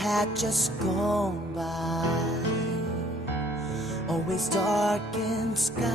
had just gone by. Always darkened skies.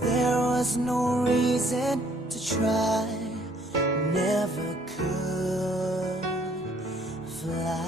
There was no reason to try. Never could fly.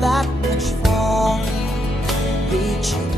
that much far reaching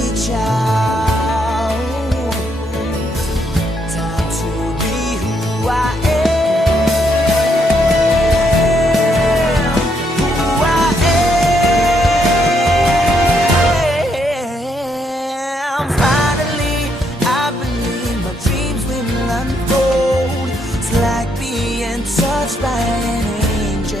by an angel.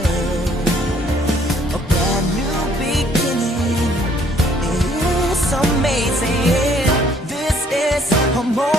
A brand new beginning. It's amazing. This is a moment.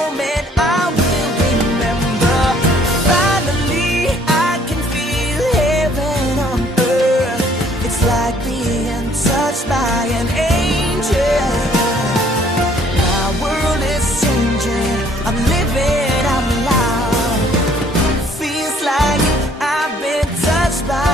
spot.